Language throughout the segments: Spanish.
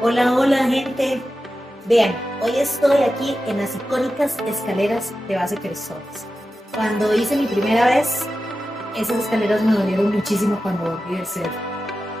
Hola, hola gente. Vean, hoy estoy aquí en las icónicas escaleras de base Cresones. Cuando hice mi primera vez, esas escaleras me dolieron muchísimo cuando volví del cerro.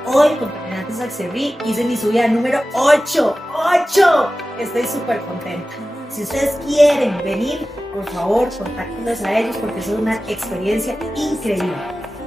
Hoy con Caminantes Accedí hice mi subida número 8. ¡8! Estoy súper contenta. Si ustedes quieren venir, por favor, contáctenlos a ellos porque es una experiencia increíble.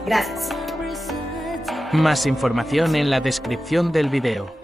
Gracias. Más información en la descripción del video.